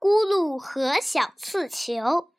咕噜和小刺球。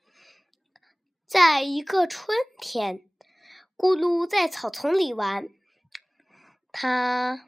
在一个春天，咕噜在草丛里玩。他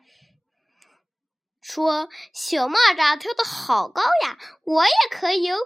说：“小蚂蚱跳得好高呀，我也可以哦！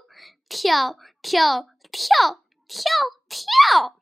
跳跳跳跳跳！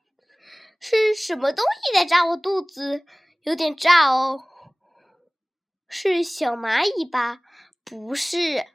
是什么东西在扎我肚子？有点炸哦。是小蚂蚁吧？不是。”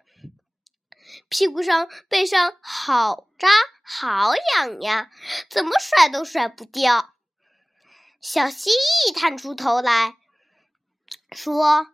屁股上、背上好扎，好痒呀，怎么甩都甩不掉。小蜥蜴探出头来说：“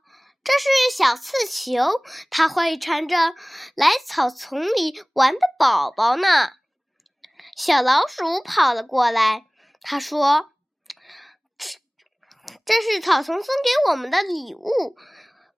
这是小刺球，它会缠着来草丛里玩的宝宝呢。”小老鼠跑了过来，他说：“这是草丛送给我们的礼物，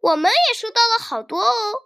我们也收到了好多哦。”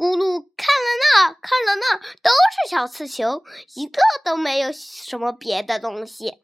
咕噜看了那，看了那，都是小刺球，一个都没有什么别的东西。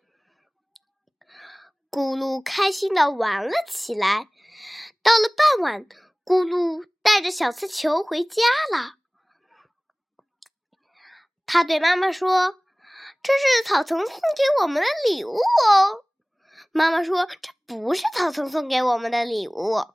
咕噜开心的玩了起来。到了傍晚，咕噜带着小刺球回家了。他对妈妈说：“这是草丛送给我们的礼物哦。”妈妈说：“这不是草丛送给我们的礼物。”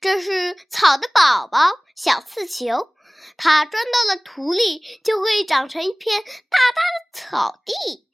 这是草的宝宝，小刺球。它钻到了土里，就会长成一片大大的草地。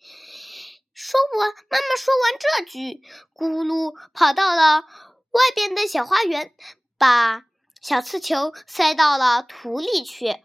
说完，妈妈说完这句，咕噜跑到了外边的小花园，把小刺球塞到了土里去。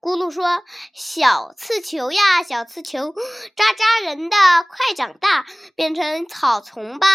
咕噜说：“小刺球呀，小刺球，扎扎人的，快长大，变成草丛吧。”